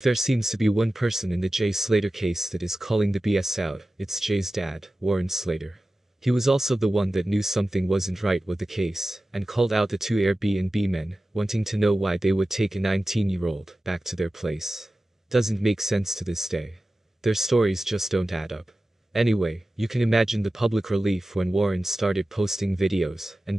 There seems to be one person in the Jay Slater case that is calling the BS out, it's Jay's dad, Warren Slater. He was also the one that knew something wasn't right with the case, and called out the two Airbnb men, wanting to know why they would take a 19-year-old back to their place. Doesn't make sense to this day. Their stories just don't add up. Anyway, you can imagine the public relief when Warren started posting videos and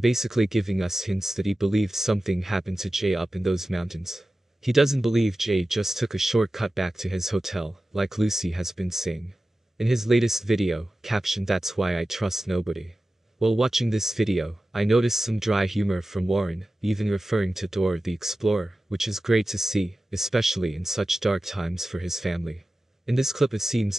basically giving us hints that he believed something happened to Jay up in those mountains. He doesn't believe Jay just took a shortcut back to his hotel, like Lucy has been saying. In his latest video, captioned That's Why I Trust Nobody. While watching this video, I noticed some dry humor from Warren, even referring to Dora the Explorer, which is great to see, especially in such dark times for his family. In this clip it seems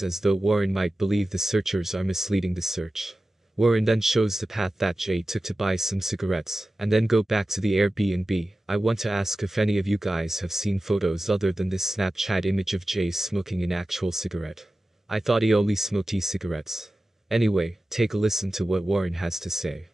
as though Warren might believe the searchers are misleading the search. Warren then shows the path that Jay took to buy some cigarettes, and then go back to the Airbnb. I want to ask if any of you guys have seen photos other than this Snapchat image of Jay smoking an actual cigarette. I thought he only smoked e-cigarettes. Anyway, take a listen to what Warren has to say.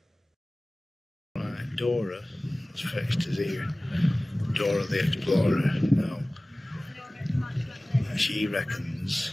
Right, Dora is fixed is here. Dora the Explorer. Now, she reckons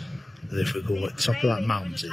that if we go at top of that mountain,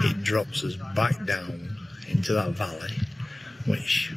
it drops us back down into that valley, which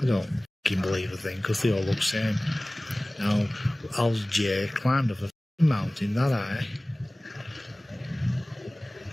I don't believe a thing because they all look the same. Now, Al's Jay climbed up a mountain that high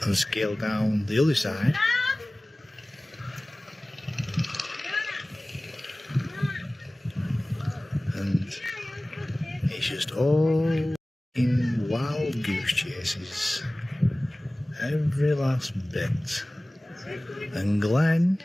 and scaled down the other side. And it's just all in wild goose chases every last bit. And Glenn,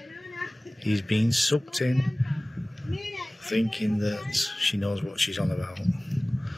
he's been sucked in, thinking that she knows what she's on about. And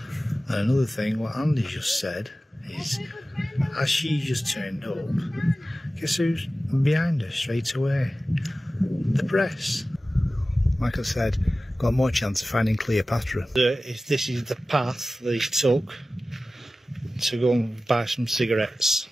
another thing, what Andy just said is, as she just turned up, guess who's behind her straight away? The press. Like I said, got more chance of finding Cleopatra. This is the path they took to go and buy some cigarettes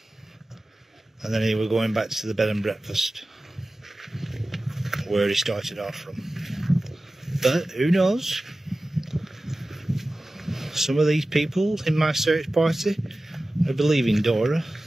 and then he was going back to the bed and breakfast where he started off from. But who knows? Some of these people in my search party are believing Dora